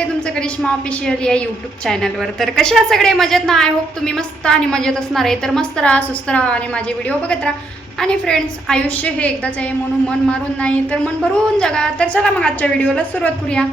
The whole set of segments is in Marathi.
फ्रेंड्स आहे तुमचं करिश्मा ऑफिशियल या यूट्यूब चॅनलवर तर कसे आहात सगळे? मजेत ना? आय होप तुम्ही मस्त आणि मजेत असणार आहे. तर मस्त राहा सुस्त राहा आणि माझे व्हिडिओ बघत राहा. आणि फ्रेंड्स आयुष्य हे एकदाच आहे म्हणून मन मारून नाही तर मन भरून जगा. तर चला मग आजच्या व्हिडिओला सुरुवात करूया.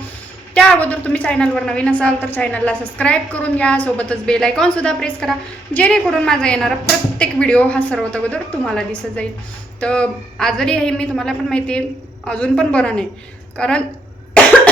त्या अगोदर तुम्ही चॅनलवर नवीन असाल तर चॅनलला सबस्क्राईब करून घ्या. सोबतच बेल आयकॉन सुद्धा प्रेस करा. जेणेकरून माझा येणारा प्रत्येक व्हिडिओ हा सर्वात अगोदर तुम्हाला दिसत जाईल. तर आजारी आहे मी तुम्हाला पण माहिती आहे. अजून पण बरं नाही. कारण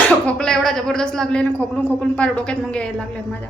खोकला एवढा जबरदस्त लागले ना खोकलून खोकलून पार डोक्यात मग यायला लागल्यात माझ्या.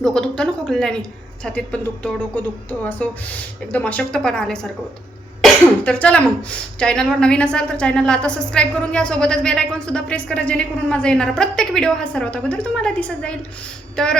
डोकं दुखतं ना खोकल्याने? छातीत पण दुखतं डोकं दुखतं असं एकदम अशक्तपणा आल्यासारखं होतं. तर चला मग चॅनलवर नवीन असाल तर चॅनलला आता सबस्क्राईब करून घ्या सोबतच बेल आयकॉन सुद्धा प्रेस करा जेणेकरून माझा येणारा प्रत्येक व्हिडिओ हा सर्वात अगोदर तुम्हाला दिसत जाईल. तर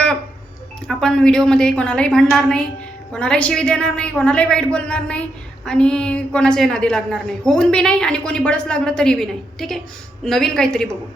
आपण व्हिडिओमध्ये कोणालाही भांडणार नाही कोणालाही शिवी देणार नाही कोणालाही वाईट बोलणार नाही. आणि कोणाच्याही नादी लागणार नाही. होऊन बी नाही आणि कोणी बळच लागलं तरी बी नाही. ठीक आहे? नवीन काहीतरी बघू.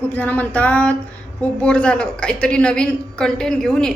खूप जण म्हणतात खूप बोर झालं. काहीतरी नवीन कंटेंट घेऊन ये.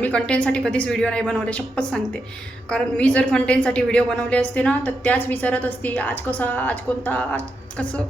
मी कंटेंटसाठी कधीच व्हिडिओ नाही बनवले शपथ सांगते. कारण मी जर कंटेंटसाठी व्हिडिओ बनवले असते ना तर त्याच विचारत असती आज कसा आज कोणता आज कसं?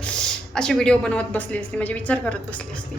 असे व्हिडिओ बनवत बसली असती म्हणजे विचार करत बसली असती.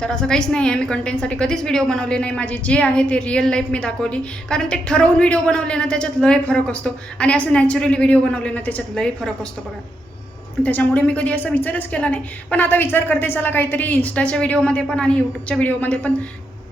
तर असं काहीच नाही आहे मी कंटेंटसाठी कधीच व्हिडिओ बनवले नाही. माझी जे आहे ते रिअल लाईफ मी दाखवली. कारण ते ठरवून व्हिडिओ बनवले ना त्याच्यात लय फरक असतो. आणि असं नॅचरली व्हिडिओ बनवले ना त्याच्यात लय फरक असतो बघा. त्याच्यामुळे मी कधी असा विचारच केला नाही. पण आता विचार करते चला काहीतरी इन्स्टाच्या व्हिडिओमध्ये पण आणि यूट्यूबच्या व्हिडिओमध्ये पण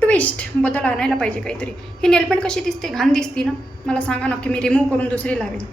ट्विस्ट बदल आणायला पाहिजे काहीतरी. ही नेलपेंट कशी दिसते? घाण दिसते ना? मला सांगा नक्की मी रिमूव्ह करून दुसरी लावेन.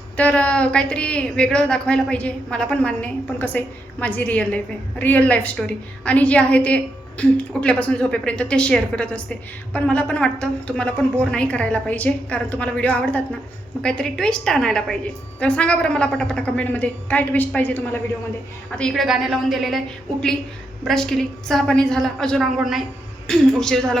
तर काहीतरी वेगळं दाखवायला पाहिजे मला पण मान्य आहे पण कसं आहे माझी रिअल लाईफ आहे रिअल लाईफ स्टोरी आणि जे आहे ते उठल्यापासून झोपेपर्यंत ते शेअर करत असते. पण मला पण वाटतं तुम्हाला पण बोर नाही करायला पाहिजे कारण तुम्हाला व्हिडिओ आवडतात ना? मग काहीतरी ट्विस्ट आणायला पाहिजे. तर सांगा बरं मला पटापटा कमेंटमध्ये काय ट्विस्ट पाहिजे तुम्हाला व्हिडिओमध्ये आता इकडे गाणे लावून दिलेलं आहे उठली ब्रश केली चहा पाणी झाला अजून आंघोळ नाही. उशीर झाला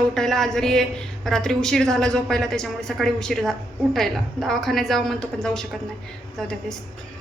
उठायला. आजारी आहे रात्री उशीर झाला झोपायला त्याच्यामुळे सकाळी उशीर झा उठायला. दवाखान्यात जावं म्हणतो पण जाऊ शकत नाही. जाऊ द्या तेच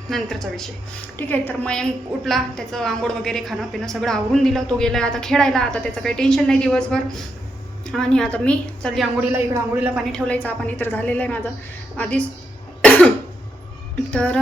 नंतरचा विषय. ठीक आहे तर मयंक उठला त्याचं आंघोळ वगैरे खाणं पिणं सगळं आवरून दिलं. तो गेला आता खेळायला आता त्याचं काही टेन्शन नाही दिवसभर. आणि आता मी चालली आंघोळीला इकडं आंघोळीला पाणी ठेवलं आहे चहा पाणी तर झालेलं आहे माझं. आधीच. तर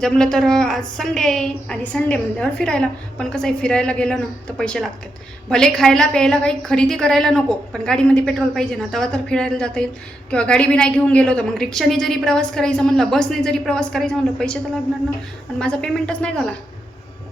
जमलं तर आज संडे आहे आणि संडे म्हणल्यावर फिरायला. पण कसं आहे फिरायला गेलं ना तर पैसे लागतात. भले खायला प्यायला काही खरेदी करायला नको पण गाडीमध्ये पेट्रोल पाहिजे ना तेव्हा तर फिरायला जाता येईल. किंवा गाडी बी नाही घेऊन गेलो तर मग रिक्षाने जरी प्रवास करायचा म्हणलं बसने जरी प्रवास करायचा म्हणलं पैसे तर लागणार ना. आणि माझा पेमेंटच नाही झाला.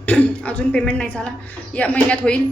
अजून पेमेंट नाही झाला. या महिन्यात होईल.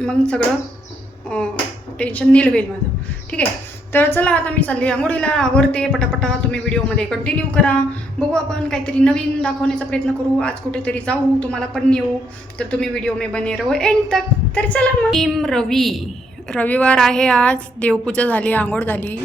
मग सगळं टेन्शन नील होईल माझं. ठीक आहे? तर चला आता मी चालली आंघोळीला. आवडते पटापटा. तुम्ही व्हिडिओमध्ये कंटिन्यू करा. बघू आपण काहीतरी नवीन दाखवण्याचा प्रयत्न करू. आज कुठेतरी जाऊ तुम्हाला पण नेऊ. तर तुम्ही व्हिडिओ मे बने रहो एंड तक. तर चला मग. टीम रवी. रविवार आहे आज. देवपूजा झाली आंघोळ झाली.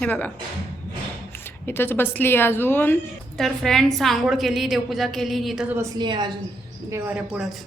हे बघा. इथंच बसली आहे अजून. तर फ्रेंड्स आंघोळ केली देवपूजा केली इथंच बसली आहे अजून देवाऱ्या पुढंच.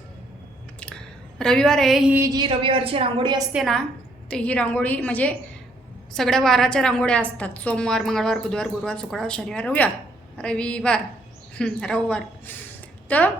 रविवार आहे. ही जी रविवारची रांगोळी असते ना तर ही रांगोळी म्हणजे सगळ्या वाराच्या रांगोळ्या असतात. सोमवार मंगळवार बुधवार गुरुवार शुक्रवार शनिवार रविवार रविवार. रविवार. तर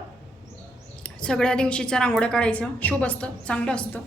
सगळ्या दिवशीच्या रांगोळ्या काढायचं. शुभ असतं चांगलं असतं.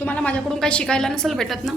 तुम्हाला माझ्याकडून काही शिकायला नसेल भेटत ना?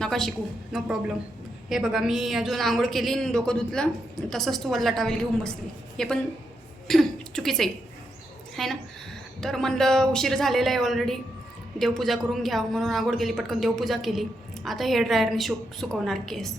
नका शिकू. नो प्रॉब्लेम हे बघा मी अजून आंघोळ केली आणि डोकं धुतलं. तसंच तू वल्ला टावेल घेऊन बसली. हे पण चुकीचं आहे. है ना? तर म्हणलं उशीर झालेला आहे ऑलरेडी देवपूजा करून घ्यावं म्हणून आंघोळ केली पटकन देवपूजा केली. आता हेअर ड्रायरने शु सुकवणार केस.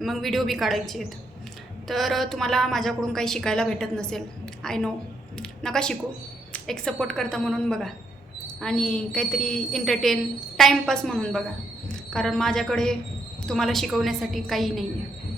मग व्हिडिओ बी काढायचे आहेत. तर तुम्हाला माझ्याकडून काही शिकायला भेटत नसेल. आय नो नका शिकू. एक सपोर्ट करता म्हणून बघा. आणि काहीतरी एंटरटेन टाईमपास म्हणून बघा. कारण माझ्याकडे तुम्हाला शिकवण्यासाठी काही नाही आहे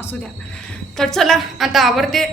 असू द्या. तर चला आता आवडते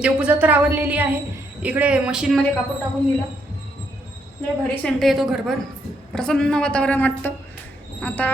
देवपूजा तर आवडलेली आहे. इकडे मशीनमध्ये कापूर टाकून दिला. लय भारी सेंट येतो घरभर. प्रसन्न वातावरण वाटतं. आता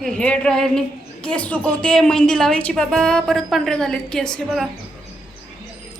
हे हेअर ड्रायरने केस सुकवते मेहंदी लावायची बाबा परत पांढरे झालेत केस हे बघा.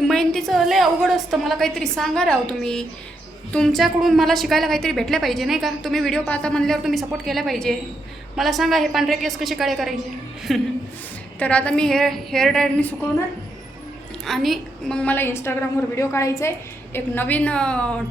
मेहंदीचं लय अवघड असतं मला काहीतरी सांगा राव तुम्ही. तुमच्याकडून मला शिकायला काहीतरी भेटलं पाहिजे नाही का? तुम्ही व्हिडिओ पाहता म्हणल्यावर तुम्ही सपोर्ट केला पाहिजे. मला सांगा हे पांढरे केस कसे काळे करायचे? तर आता मी हेअर हेअर ड्रायरने सुकवणार. आणि मग मला इंस्टाग्रामवर व्हिडिओ काढायचा आहे एक नवीन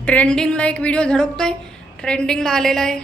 ट्रेंडिंगला एक व्हिडिओ झडकतो आहे ट्रेंडिंगला आलेला आहे.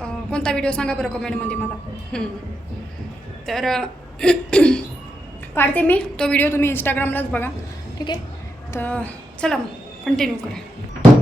कोणता व्हिडिओ सांगा बरं कमेंटमध्ये मला. तर काढते मी. तो व्हिडिओ तुम्ही इंस्टाग्रामलाच बघा. ठीक आहे? तर चला मग कंटिन्यू करा.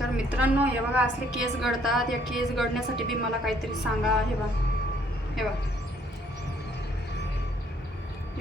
तर मित्रांनो हे बघा असले केस गळतात या केस गळण्यासाठी बी मला काहीतरी सांगा. हे बघा. हे बघा.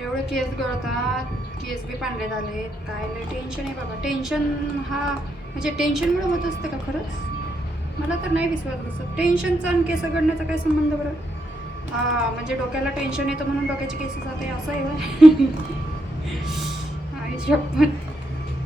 एवढे केस गळतात केस बी पांढरे झाले काय टेन्शन आहे बाबा. टेन्शन हा म्हणजे टेन्शनमुळे होत असतं का खरंच? मला तर नाही विश्वास बसत टेन्शनचा आणि केस गडण्याचा काय संबंध बरं? म्हणजे डोक्याला टेन्शन येतं म्हणून डोक्याचे केस जाते असं आहे होय.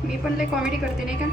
मी पण लय कॉमेडी करते नाही का?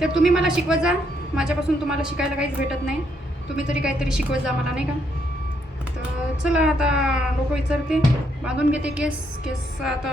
तर तुम्ही मला शिकवत जा. माझ्यापासून तुम्हाला शिकायला काहीच भेटत नाही. तुम्ही तरी काहीतरी शिकवत जा मला नाही का? तर चला आता लोक विचारते. बांधून घेते केस. केस आता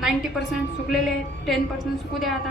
नाईंटी पर्सेंट सुकलेले आहेत टेन पर्सेंट सुकू द्या आता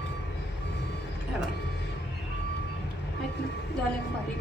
हे बघा. आहेत ना झाले ना बारीक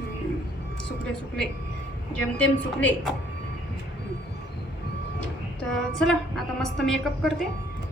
हम्म. सुकले सुकले मध्यम चुकले तर चला आता मस्त मेकअप करते.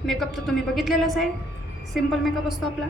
मेकअप तर तुम्ही बघितलेलाच आहे. सिंपल मेकअप असतो आपला.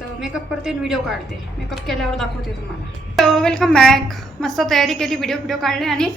तर मेकअप करते आणि व्हिडिओ काढते. मेकअप केल्यावर दाखवते तुम्हाला. वेलकम बॅक मस्त तयारी केली व्हिडिओ व्हिडिओ काढले आणि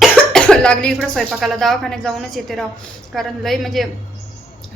लागली इकडं स्वयंपाकाला दवाखान्यात जाऊनच येते राव. कारण लई म्हणजे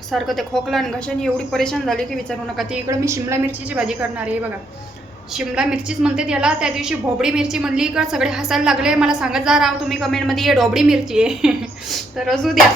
सारखं ते खोकला आणि घशाने एवढी परेशान झाली की विचारू नका. ती इकडं मी शिमला मिरचीची भाजी करणार आहे बघा. शिमला मिरचीच म्हणते त्याला. त्या दिवशी भोबडी मिरची म्हणली का सगळे हसायला लागले मला सांगत जा राव तुम्ही कमेंटमध्ये ये ढोबडी मिरची आहे तर असू द्या.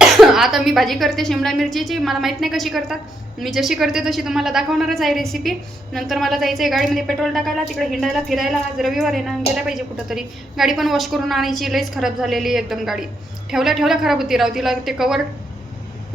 आता मी भाजी करते शिमला मिरचीची मला माहीत नाही कशी करतात. मी जशी करते तशी तुम्हाला दाखवणारच आहे रेसिपी नंतर मला जायचं आहे गाडीमध्ये पेट्रोल टाकायला तिकडे हिंडायला फिरायला. आज रविवार आहे ना गेला पाहिजे कुठंतरी. गाडी पण वॉश करून आणायची लईच खराब झालेली आहे एकदम गाडी. ठेवल्या ठेवल्या खराब होती राव तिला ते कवर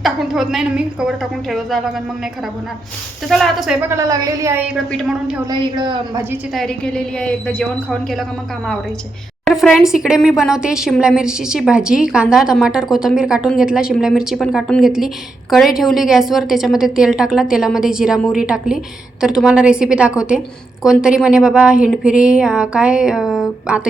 टाकून ठेवत नाही ना मी कवर टाकून ठेवत जावं लागेल मग नाही खराब होणार. तर चला आता स्वयंपाकाला लागलेली आहे इकडं पीठ म्हणून ठेवलं आहे इकडं भाजीची तयारी केलेली आहे एकदा जेवण खाऊन केलं का मग कामं आवरायचे. तर फ्रेंड्स इकडे मी बनवते शिमला मिरचीची भाजी. कांदा टमाटर कोथिंबीर काटून घेतला. शिमला मिरची पण काटून घेतली. कढई ठेवली गॅसवर. त्याच्यामध्ये तेल टाकला. तेलामध्ये जिरा मोहरी टाकली. तर तुम्हाला रेसिपी दाखवते. कोणतरी म्हणे बाबा हिंडफिरी काय आता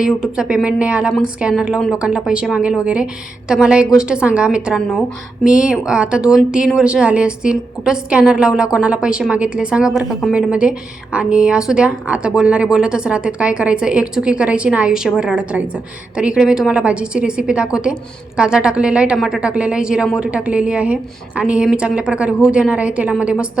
यूट्यूबचा पेमेंट नाही आला. मग स्कॅनर लावून लोकांना पैसे मागेल वगैरे. तर मला एक गोष्ट सांगा मित्रांनो. मी आता दोन तीन वर्ष झाले असतील. कुठंच स्कॅनर लावला कोणाला पैसे मागितले? सांगा बरं का कमेंटमध्ये आणि असू द्या. आता बोलणारे बोलतच राहतात. काय करायचं? एक चुकी करायची ना आयुष्यभर रडत राहायचं. तर इकडे मी तुम्हाला भाजीची रेसिपी दाखवते. कांदा टाकलेला आहे टमाटर टाकलेला आहे जिरा मोहरी टाकलेली आहे आणि हे मी चांगल्या प्रकारे होऊ देणार आहे. तेलामध्ये मस्त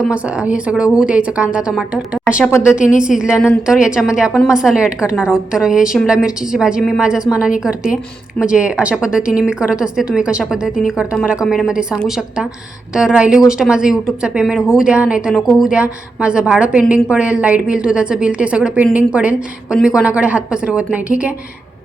मसा हे सगळं होऊ द्यायचं कांदा टमाटर. अशा पद्धतीने शिजल्यानंतर याच्यामध्ये आपण मसाले ॲड करणार आहोत. तर हे शिमला मिरचीची भाजी मी माझ्याच मनाने करते. म्हणजे अशा पद्धतीने मी करत असते. तुम्ही कशा पद्धतीने करता मला कमेंटमध्ये सांगू शकता. तर राहिली गोष्ट माझं यूट्यूबचं पेमेंट होऊ द्या नाही तर नको होऊ द्या. माझं भाडं पेंडिंग पडेल लाइट बिल दुधाचं बिल ते सगळं पेंडिंग पडेल. पण मी कोणाकडे हात पसरवत नाही ठीक आहे?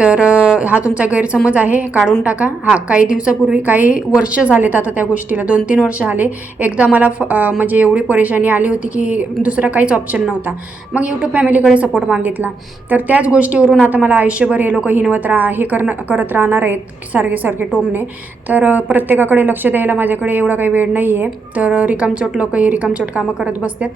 तर हा तुमचा गैरसमज आहे काढून टाका. हा काही दिवसापूर्वी काही वर्ष झालेत आता त्या गोष्टीला. दोन तीन वर्ष आले. एकदा मला फ म्हणजे एवढी परेशानी आली होती की दुसरा काहीच ऑप्शन नव्हता. मग यूट्यूब फॅमिलीकडे सपोर्ट मागितला. तर त्याच गोष्टीवरून आता मला आयुष्यभर हे लोक हिनवत राहा हे करणं करत राहणार आहेत सारखे सारखे टोमणे तर प्रत्येकाकडे लक्ष द्यायला माझ्याकडे एवढा काही वेळ नाही आहे तर रिकामचोट लोक हे रिकामचोट कामं करत बसतात.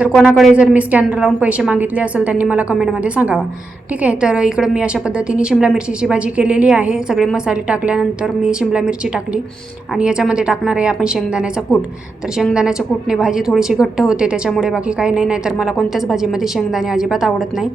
तर कोणाकडे जर मी स्कॅनर लावून पैसे मागितले असेल त्यांनी मला कमेंटमध्ये सांगावा. ठीक आहे? तर इकडं मी अशा पद्धतीने शिमला मिरचीची भाजी केलेली आहे. सगळे मसाले टाकल्यानंतर मी शिमला मिरची टाकली आणि याच्यामध्ये टाकणार आहे आपण शेंगदाण्याचा कूट. तर शेंगदाण्याच्या कूटने भाजी थोडीशी घट्ट होते त्याच्यामुळे बाकी काही नाही नाही तर मला कोणत्याच भाजीमध्ये शेंगदाणे अजिबात आवडत नाही.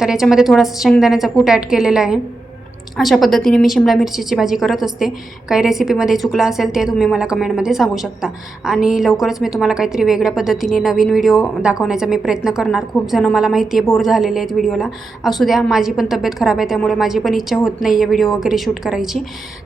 तर याच्यामध्ये थोडासा शेंगदाण्याचा कूट ॲड केलेला आहे. अशा पद्धतीने मी शिमला मिरचीची भाजी करत असते. काही रेसिपीमध्ये चुकलं असेल ते तुम्ही मला कमेंटमध्ये सांगू शकता. आणि लवकरच मी तुम्हाला काहीतरी वेगळ्या पद्धतीने नवीन व्हिडिओ दाखवण्याचा मी प्रयत्न करणार. खूप जण मला माहिती आहे बोर झालेले आहेत व्हिडिओला. असू द्या माझी पण तब्येत खराब आहे त्यामुळे माझी पण इच्छा होत नाही आहे व्हिडिओ वगैरे शूट करायची.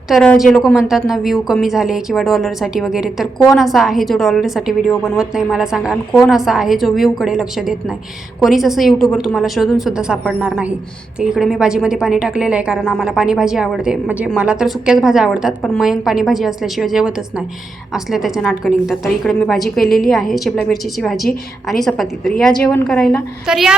तर जे लोक म्हणतात ना व्ह्यू कमी झाले किंवा डॉलरसाठी वगैरे तर कोण असा आहे जो डॉलरसाठी व्हिडिओ बनवत नाही? मला सांगा. आणि कोण असा आहे जो व्ह्यूकडे लक्ष देत नाही? कोणीच असं यूट्यूबवर तुम्हाला शोधूनसुद्धा सापडणार नाही. तर इकडे मी भाजीमध्ये पाणी टाकलेलं आहे कारण आम्हाला पाणी भाजी आवडते. म्हणजे मला तर सुक्याच भाज्या आवडतात पण मयंक पाणी भाजी असल्याशिवाय जेवतच नाही. असल्या त्याच्या नाटकं निघतात. तर इकडे मी भाजी केलेली आहे शिमला मिरचीची भाजी आणि चपाती. तर या जेवण करायला? तर या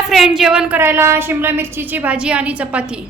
फ्रेंड जेवण करायला शिमला मिरचीची भाजी आणि चपाती.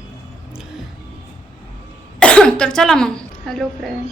तर चला मग. Hello friend.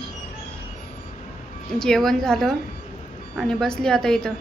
जेवण झालं आणि बसली आता इथं.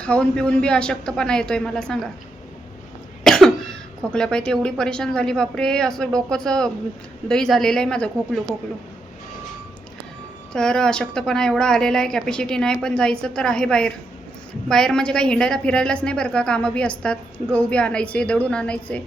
खाऊन पिऊन बी अशक्तपणा येतोय मला सांगा. खोकल्या पाहिजे एवढी परेशान झाली. बापरे असं डोकंचं दही झालेलं आहे माझं खोकलो खोकलो. तर अशक्तपणा एवढा आलेला आहे कॅपॅसिटी नाही पण जायचं तर आहे बाहेर. बाहेर म्हणजे काही हिंडायला फिरायलाच नाही बरं का कामं बी असतात. गहू बी आणायचे दळून आणायचे.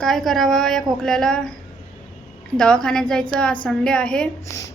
काय करावं या खोकल्याला? दवाखान्यात जायचं आज संडे आहे.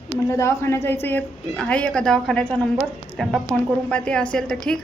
म्हणलं दवाखान्यात जायचं एक आहे एका दवाखान्याचा नंबर. त्यांना फोन करून पाहते असेल तर ठीक.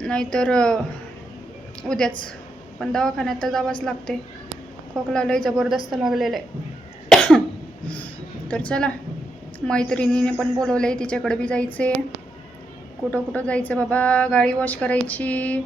नाहीतर उद्याच. पण दवाखान्यात तर जावंच लागते. खोकला लय जबरदस्त लागलेलं आहे तर चला मैत्रिणीने पण बोलवलं आहे तिच्याकडे बी जायचे कुठं कुठं जायचं बाबा गाडी वॉश करायची.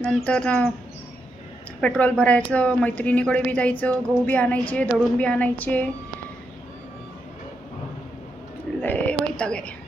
नंतर पेट्रोल भरायचं मैत्रिणीकडे बी जायचं गहू बी आणायचे दळून बी आणायचे. लय वैताग आहे.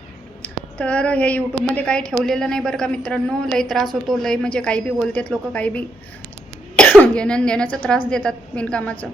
तर हे यूट्यूबमध्ये काही ठेवलेलं नाही बरं का मित्रांनो. लई त्रास होतो लई म्हणजे काही बी बोलतात लोक काही बी घेणं देण्याचा त्रास देतात बिनकामाचं.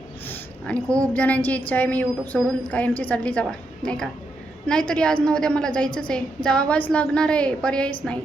आणि खूप जणांची इच्छा आहे मी यूट्यूब सोडून कायमची चालली जावा नाही का? नाहीतरी आज न उद्या मला जायचंच आहे. जावाच लागणार आहे पर्यायच नाही.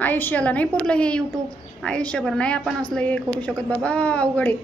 आयुष्याला नाही पुरलं हे यूट्यूब आयुष्यभर नाही आपण असलं हे करू शकत बाबा अवघड आहे.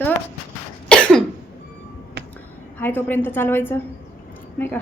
तर हाय तोपर्यंत चालवायचं नाही का?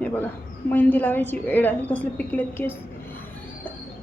हे बघा. मेहंदी लावायची वेळ आली कसले पिकलेत केस.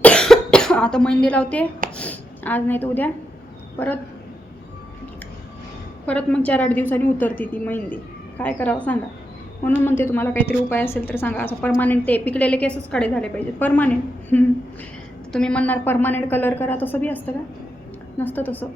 आता मेहंदी लावते. आज नाही तर उद्या. परत परत मग चार आठ दिवसांनी उतरते ती मेहंदी. काय करावं सांगा. म्हणून म्हणते तुम्हाला काहीतरी उपाय असेल तर सांगा. असं परमानेंट ते पिकलेले केसच काढे झाले पाहिजेत. परमानेंट तुम्ही म्हणणार परमानेंट कलर करा तसं बी असतं का? नसतं तसं.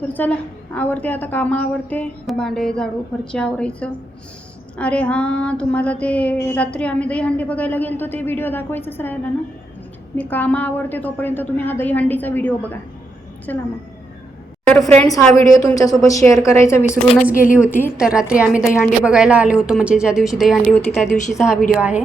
तर चला आवडते आता कामं आवडते भांडे झाडू फरची आवरायचं. अरे हां तुम्हाला ते रात्री आम्ही दहीहंडी बघायला गेलतो ते व्हिडिओ दाखवायचंच राहिला ना. मी कामं आवडते तोपर्यंत तुम्ही हा दहीहंडीचा व्हिडिओ बघा. चला मग. तर फ्रेंड्स हा व्हिडिओ तुमच्यासोबत शेअर करायचा विसरूनच गेली होती. तर रात्री आम्ही दहीहंडी बघायला आले होतो म्हणजे ज्या दिवशी दहीहंडी होती त्या दिवशीचा हा व्हिडिओ आहे.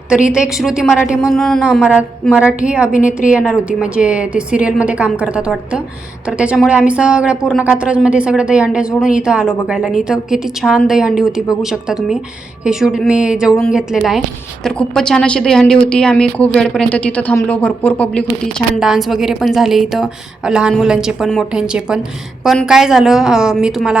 तर इथे एक श्रुती मराठी म्हणून मरा मराठी अभिनेत्री येणार होती. म्हणजे ते सिरियलमध्ये काम करतात वाटतं. तर त्याच्यामुळे आम्ही सगळ्या पूर्ण कात्रजमध्ये सगळ्या दहीहंड्या सोडून इथं आलो बघायला. आणि इथं किती छान दहीहंडी होती बघू शकता तुम्ही. हे शूट मी जवळून घेतलेलं आहे. तर खूपच छान अशी दहीहंडी होती. आम्ही खूप वेळपर्यंत तिथं थांबलो. भरपूर पब्लिक होती. छान डान्स वगैरे पण झाले इथं. लहान मुलांचे पण मोठ्यांचे पण. पण काय झालं मी तुम्हाला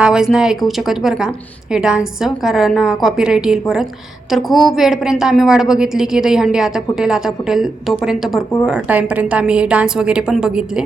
आवाज नाही ऐकवू शकत बरं का हे डान्सचं. कारण कॉपीराईट येईल परत. तर खूप वेळपर्यंत आम्ही वाट बघितली की दहीहंडी आता फुटेल आता फुटेल. तोपर्यंत भरपूर टाईमपर्यंत आम्ही हे डान्स वगैरे पण बघितले.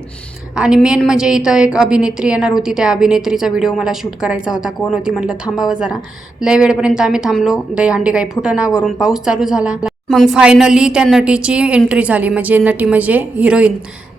आणि मेन म्हणजे इथं एक अभिनेत्री येणार होती त्या अभिनेत्रीचा व्हिडिओ मला शूट करायचा होता. कोण होती म्हटलं थांबावं जरा. लय वेळपर्यंत आम्ही थांबलो. दहीहंडी काही फुटना वरून पाऊस चालू झाला. मग फायनली त्या नटीची एंट्री झाली म्हणजे नटी म्हणजे हिरोईन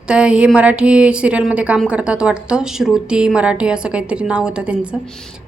तर हे मराठी सिरियलमध्ये काम करतात वाटतं. श्रुती मराठे असं काहीतरी नाव होतं त्यांचं.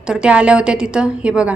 तर त्या आल्या होत्या तिथं. हे बघा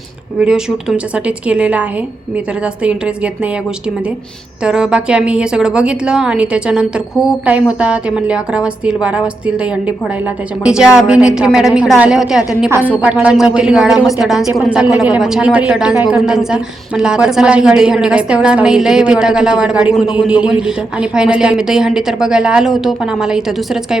व्हिडिओ शूट तुमच्यासाठीच केलेला आहे. मी तर जास्त इंटरेस्ट घेत नाही या गोष्टीमध्ये. तर बाकी आम्ही हे सगळं बघितलं आणि त्याच्यानंतर खूप टाईम होता. ते म्हणले अकरा वाजतील बारा वाजतील ते अंडी फोडायला. त्याच्यामुळे ज्या अभिनेत्री मॅडम इकडे आल्या होत्या. त्यांनी मस्त डान्स करून दाखवला. छान वाटतं डान्स बघून त्यांचा. म्हणलं आता चला नाही. लय वैतागाला वाट गाडी बघून आणि फायनली आम्ही दहीहंडी तर बघायला आलो होतो पण आम्हाला इथं दुसरंच काही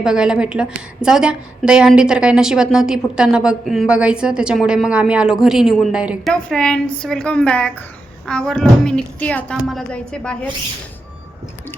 बघायला भेटलं. जाऊ द्या दहीहंडी तर काही नशिबात नव्हती फुटताना बघ बघायचं त्याच्यामुळे मग आम्ही आलो घरी निघून direct hello friends welcome back आवरलो मी निघते आता मला जायचे बाहेर.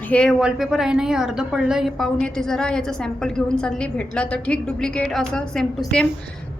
हे वॉलपेपर आहे ना हे अर्धं पडलं हे पाहून येते जरा. याचं सॅम्पल घेऊन चालली. भेटला तर ठीक डुप्लिकेट असं सेम टू सेम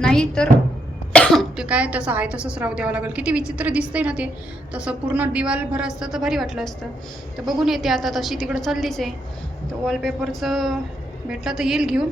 नाही तर ते काय तसं आहे तसंच राहू द्यावं लागेल. किती विचित्र दिसतंय ना ते. तसं पूर्ण दिवालभर असतं तर भारी वाटलं असतं. तर बघून येते आता तशी तिकडं चाललीच आहे. तर वॉलपेपरचं भेटला तर येईल घेऊन.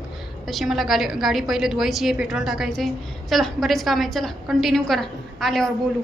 तशी मला गाडी गाडी पहिले धुवायची आहे पेट्रोल टाकायचं आहे. चला बरेच काम आहे. चला कंटिन्यू करा. आल्यावर बोलू.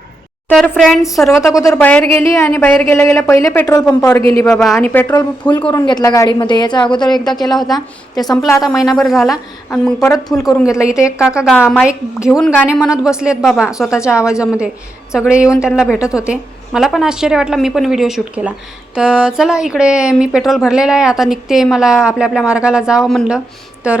तर फ्रेंड्स सर्वात अगोदर बाहेर गेली आणि बाहेर गेल्या गेल्या पहिले पेट्रोल पंपावर गेली बाबा. आणि पेट्रोल फुल करून घेतला गाडीमध्ये. याच्या अगोदर एकदा केला होता. ते संपला आता महिनाभर झाला. आणि मग परत फुल करून घेतला. इथे एक काका गा माईक घेऊन गाणे म्हणत बसलेत बाबा स्वतःच्या आवाजामध्ये. सगळे येऊन त्यांना भेटत होते. मला पण आश्चर्य वाटलं मी पण व्हिडिओ शूट केला. तर चला इकडे मी पेट्रोल भरलेलं आहे आता निघते मला आपल्या आपल्या मार्गाला जावं म्हणलं. तर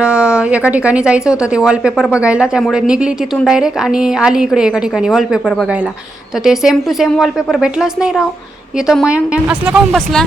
एका ठिकाणी जायचं होतं ते वॉलपेपर बघायला त्यामुळे निघली तिथून डायरेक्ट आणि आली इकडे एका ठिकाणी वॉलपेपर बघायला. तर ते सेम टू सेम वॉलपेपर भेटलाच नाही राव. इथं मयंक मयंक असलं काऊन बसला?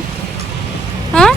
हां?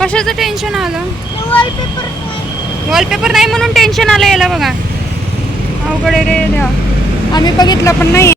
कशाचं टेन्शन आलं? वॉलपेपर वॉलपेपर नाही. म्हणून टेन्शन आलं याला बघा. अवघड रे आम्ही बघितलं पण नाही.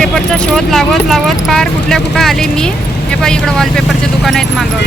वॉलपेपरचा शोध लावत लावत पार कुठल्या कुठं आले मी हे पहा इकडं वॉलपेपरचे दुकान आहेत मागं.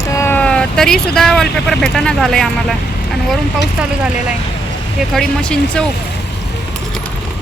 तर तरीसुद्धा वॉलपेपर भेटाना झालं आहे आम्हाला. आणि वरून पाऊस चालू झालेला आहे. हे खडी मशीन चौक.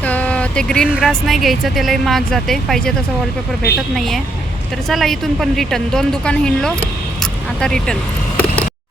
तर ते ग्रीन ग्रास नाही घ्यायचं ते लई महाग जाते. पाहिजे तसं वॉलपेपर भेटत नाही आहे तर चला इथून पण रिटर्न दोन दुकान हिंडलो आता रिटर्न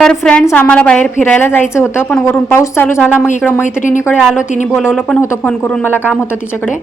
तर फ्रेंड्स आम्हाला बाहेर फिरायला जायचं होतं पण वरून पाऊस चालू झाला. मग इकडं मैत्रिणीकडे आलो तिने बोलवलं पण होतं फोन करून मला काम होतं तिच्याकडे.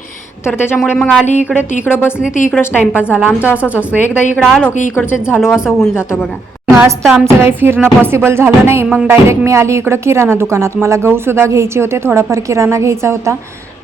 तर त्याच्यामुळे मग आली इकडे ती इकडं बसली ती इकडंच टाईमपास झाला. आमचं असंच असतं. एकदा इकडं आलो की इकडचेच झालो असं होऊन जातं बघा. आज तर आमचं काही फिरणं पॉसिबल झालं नाही. मग डायरेक्ट मी आली इकडं किराणा दुकानात. मला गहूसुद्धा घ्यायचे होते थोडाफार किराणा घ्यायचा होता.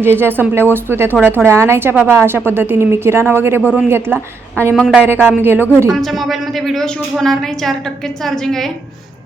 जे ज्या संपल्या वस्तू त्या थोड्या थोड्या आणायच्या बाबा अशा पद्धतीने मी किराणा वगैरे भरून घेतला. आणि मग डायरेक्ट आम्ही गेलो घरी. आमच्या मोबाईलमध्ये व्हिडिओ शूट होणार नाही. चार टक्केच चार्जिंग आहे.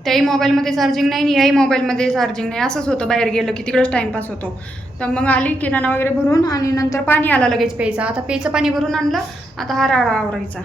त्याही मोबाईलमध्ये चार्जिंग नाही आणि याही मोबाईलमध्ये चार्जिंग नाही. असंच होतं बाहेर गेलं की तिकडंच टाईमपास होतो. तर मग आली किराणा वगैरे भरून आणि नंतर पाणी आला लगेच प्यायचं. आता प्यायचं पाणी भरून आणलं आता हा राळा आवरायचा.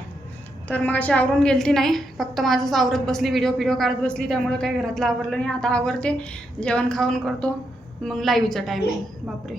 तर मग अशी आवरून गेलती नाही. फक्त माझंच आवरत बसली व्हिडिओ व्हिडिओ काढत बसली. त्यामुळे काही घरातलं आवरलं नाही. आता आवरते. जेवण खाऊन करतो. मग लाईव्हचा टाईम आहे. बापरे.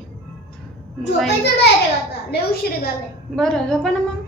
बरं झोपा ना मग.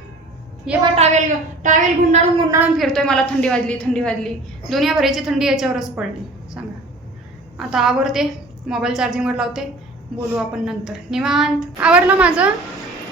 ये बा टावेल टावेल गुंडाळून गुंडाळून फिरतोय मला थंडी वाजली थंडी वाजली. दुनियाभराची थंडी याच्यावरच पडली सांगा. आता आवरते मोबाईल चार्जिंगवर लावते बोलू आपण नंतर. निवांत. आवरलं माझं?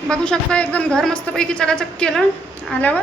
बघू शकता एकदम घर मस्तपैकी चकाचक केलं आल्यावर.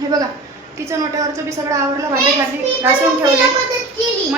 हे बघा किचन ओट्यावरचं बी सगळं आवरलं भाजी घातली घासून ठेवले.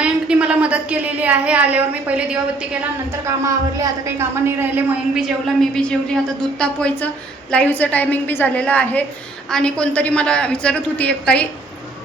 मयंकनी मला मदत केलेली आहे. आल्यावर मी पहिले दिवाबत्ती केला नंतर कामं आवरले. आता काही कामं नाही राहिले. मयंक बी जेवला मी बी जेवली. आता दूध तापवायचं. लाईव्हचं टायमिंग बी झालेलं आहे. आणि कोणतरी मला विचारत होती एक ताई.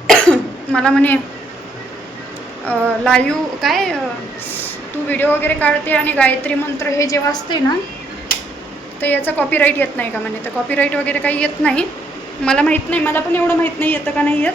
मला म्हणे लाईव्ह काय तू व्हिडिओ वगैरे काढते आणि गायत्री मंत्र हे जे वाचते ना तर याचा कॉपीराईट येत नाही का म्हणे? तर कॉपीराईट वगैरे काही येत नाही. मला माहीत नाही. मला पण एवढं माहीत नाही येतं का नाही येत.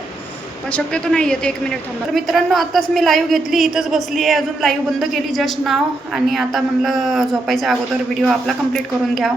पण शक्यतो नाही येत एक मिनिट थांबा. तर मित्रांनो आताच मी लाईव्ह घेतली इथंच बसली आहे अजून लाईव्ह बंद केली जस्ट नाव आणि आता म्हणलं झोपायच्या अगोदर व्हिडिओ आपला कंप्लीट करून घ्या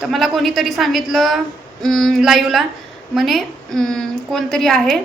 तर मला कोणीतरी सांगितलं लाईव्हला म्हणे कोणतरी आहे.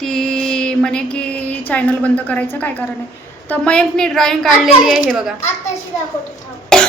ती म्हणे की चॅनल बंद करायचं काय कारण आहे? तर मयंकने ड्रॉइंग काढलेली आहे हे बघा.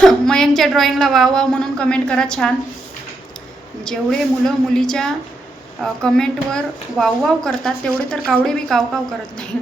मयंकच्या ड्रॉइंगला वाव वाव म्हणून कमेंट करा छान. जेवढे मुलं मुलीच्या कमेंटवर वाव वाव करतात. तेवढे तर कावडे बी काव काव करत नाही.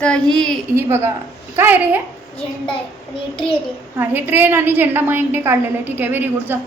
तर ही ही बघा. काय रे हे? झेंडा आहे. हा हे ट्रेन आणि झेंडा मयंकने काढलेला आहे. ठीक आहे व्हेरी गुड जा.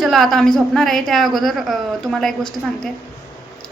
चला आता आम्ही झोपणार आहे. त्या अगोदर तुम्हाला एक गोष्ट सांगते.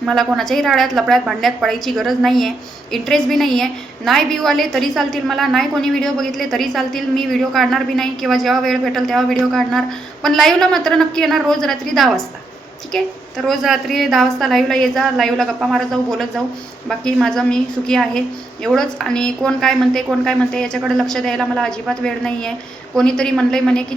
मला कोणाच्याही राड्यात लपड्यात भांड्यात पडायची गरज नाही आहे इंटरेस्ट बी नाही आहे नाही व्ह्यू आले तरी चालतील मला. नाही कोणी व्हिडिओ बघितले तरी चालतील. मी व्हिडिओ काढणार बी नाही. किंवा जेव्हा वेळ भेटेल तेव्हा व्हिडिओ काढणार. पण लाईव्हला मात्र नक्की येणार रोज रात्री दहा वाजता. ठीक आहे? तर रोज रात्री दहा वाजता लाईव्हला ये जा लाईव्हला गप्पा मारत जाऊ बोलत जाऊ. बाकी माझं मी सुखी आहे. एवढंच. आणि कोण काय म्हणते कोण काय म्हणते याच्याकडे लक्ष द्यायला मला अजिबात वेळ नाही आहे कोणीतरी म्हणलंय म्हणे की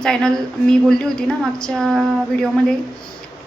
चॅनल मी बोलली होती ना मागच्या व्हिडिओमध्ये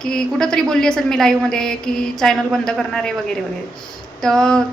की कुठंतरी बोलली असेल मी लाईव्हमध्ये की चॅनल बंद करणार आहे वगैरे वगैरे. तर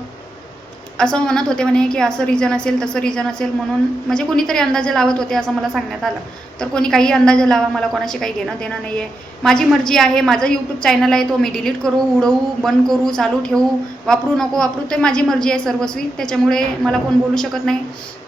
असं म्हणत होते म्हणे की असं रिझन असेल तसं रिझन असेल म्हणून म्हणजे कोणीतरी अंदाजे लावत होते असं मला सांगण्यात आलं. तर कोणी काही अंदाजे लावा मला कोणाशी काही घेणं देणं नाही आहे माझी मर्जी आहे माझं यूट्यूब चॅनल आहे तो मी डिलीट करू उडवू बंद करू चालू ठेवू वापरू नको वापरू ते माझी मर्जी आहे सर्वस्वी. त्याच्यामुळे मला कोण बोलू शकत नाही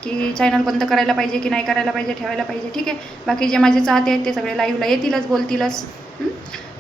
की चॅनल बंद करायला पाहिजे की नाही करायला पाहिजे ठेवायला पाहिजे. ठीक आहे. बाकी जे माझे चाहते आहेत ते सगळे लाईव्हला येतीलच बोलतीलच.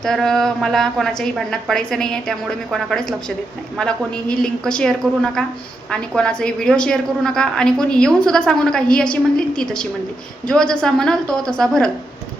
तर मला कोणाच्याही भांडणात पडायचं नाही आहे त्यामुळे मी कोणाकडेच लक्ष देत नाही. मला कोणीही लिंक शेअर करू नका आणि कोणाचाही व्हिडिओ शेअर करू नका आणि कोणी येऊन सुद्धा सांगू नका ही अशी म्हणली ती तशी म्हणली. जो जसा म्हणाल तो तसा भरल.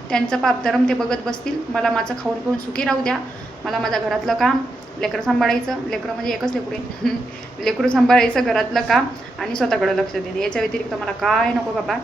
त्यांचं पापधरम ते बघत बसतील. मला माझं खाऊन पिऊन सुखी राहू द्या. मला माझ्या घरातलं काम लेकरं सांभाळायचं. लेकरं म्हणजे एकच लेकरू आहे. लेकरू सांभाळायचं घरातलं काम आणि स्वतःकडं लक्ष देणे. याच्या व्यतिरिक्त मला काय नको बाबा.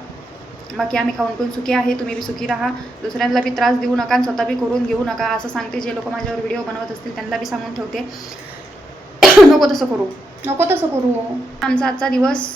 बाकी आम्ही खाऊन पिऊन सुखी आहे तुम्ही बी सुखी राहा. दुसऱ्यांना बी त्रास देऊ नका आणि स्वतः बी करून घेऊ नका असं सांगते जे लोक माझ्यावर व्हिडिओ बनवत असतील त्यांना बी सांगून ठेवते. नको तसं करू नको तसं करू. आमचा आजचा दिवस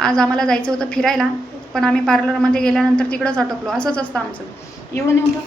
आज आम्हाला जायचं होतं फिरायला पण आम्ही पार्लरमध्ये गेल्यानंतर तिकडंच अटकलो असंच असतं आमचं. एवढं नाही होतं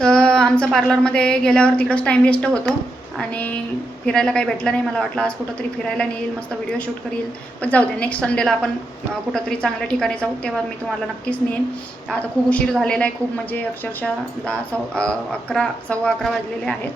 तर आमचं पार्लरमध्ये गेल्यावर तिकडंच टाईम वेस्ट होतो. आणि फिरायला काही भेटलं नाही मला वाटलं. आज कुठंतरी फिरायला नेईल मस्त व्हिडिओ शूट करील. पण जाऊ दे नेक्स्ट संडेला आपण कुठंतरी चांगल्या ठिकाणी जाऊ तेव्हा मी तुम्हाला नक्कीच नेईन. आता खूप उशीर झालेला आहे खूप म्हणजे अक्षरशः दहा सव अकरा सव्वा अकरा वाजलेले आहेत.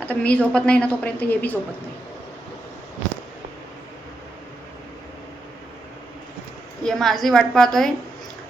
आता मी झोपत नाही ना तोपर्यंत हे बी झोपत नाही. हे माझी वाट पाहतोय.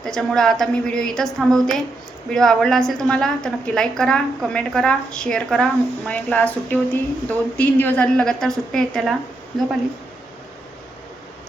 त्याच्यामुळं आता मी व्हिडिओ इथंच थांबवते. व्हिडिओ आवडला असेल तुम्हाला तर नक्की लाईक करा कमेंट करा शेअर करा. मयंकला आज सुट्टी होती. दोन तीन दिवस झाले लगातार सुट्टी आहेत त्याला. झोप आली?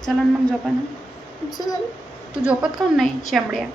चला ना मग झोपा ना. तू झोपत काऊन नाही? शेंबड्या?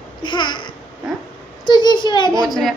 तुझ्याशिवाय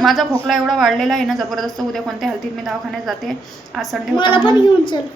माझा खोकला एवढा वाढलेला आहे ना जबरदस्त उद्या कोणत्या हालतीत मी दवाखान्यात जाते. आज संडे मला पण. घेऊन चल.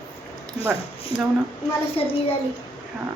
बरं जाऊ ना. मला सर्दी झाली. हां.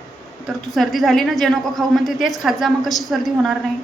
तर तू सर्दी झाली ना जे नको खाऊ म्हणते तेच खात जा मग कशी सर्दी होणार नाही.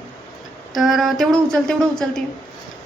तर तेवढं उचल तेवढं उचलते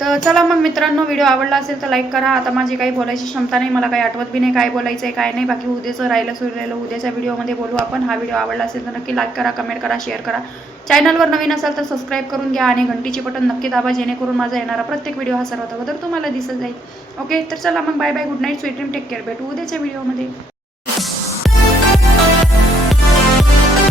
तर चला मग मित्रांनो व्हिडिओ आवडला असेल तर लाईक करा. आता माझी काही बोलायची क्षमता नाही मला काही आठवत बी नाही काय बोलायचं आहे काय नाही. बाकी उद्याचं राहिलं सुरलेलं उद्याच्या व्हिडिओमध्ये बोलू आपण. हा व्हिडिओ आवडला असेल तर नक्की लाईक करा कमेंट करा शेअर करा. चॅनलवर नवीन असाल तर सबस्क्राईब करून घ्या आणि घंटीची बटन नक्की दाबा जेणेकरून माझा येणारा प्रत्येक व्हिडिओ हा सर्वात अगोदर तुम्हाला दिसत जाईल. ओके तर चला मग bye bye good night sweet dream take care भेटू उद्याच्या व्हिडिओमध्ये.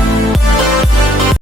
you